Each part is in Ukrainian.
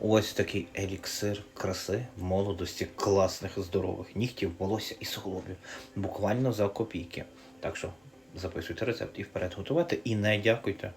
Ось такий еліксир краси, молодості, класних, здорових нігтів, волосся і суглобів. Буквально за копійки. Так що записуйте рецепт і вперед готувати. І не дякуйте.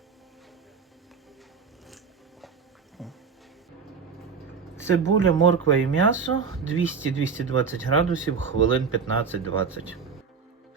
Цибуля, морква і м'ясо 200-220 градусів, хвилин 15-20.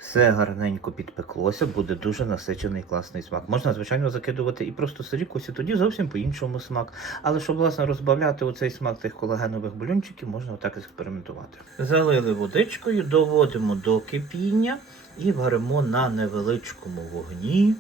Все гарненько підпеклося, буде дуже насичений класний смак. Можна, звичайно, закидувати і просто сирі косі, тоді зовсім по-іншому смак. Але щоб власне розбавляти оцей смак тих колагенових бульончиків, можна отак експериментувати. Залили водичкою, доводимо до кипіння і варимо на невеличкому вогні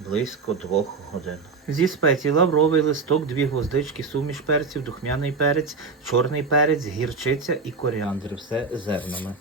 близько двох годин. Зі спецій лавровий листок, дві гвоздички, суміш перців, духмяний перець, чорний перець, гірчиця і коріандр. Все зернами.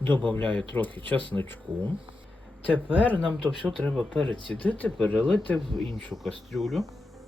Добавляю трохи часничку. Тепер нам то все треба перецідити, перелити в іншу кастрюлю.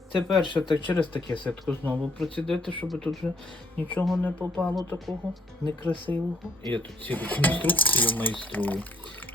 Тепер ще так через таке ситко знову процідити, щоб тут вже нічого не попало такого некрасивого. Я тут цілу конструкцію майструю.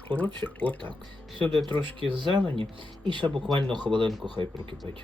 Коротше, отак. Сюди трошки зелені і ще буквально хвилинку хай прокипить.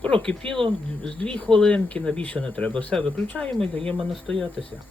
Прокипіло з дві хвилинки, на більше не треба. Все виключаємо і даємо настоятися.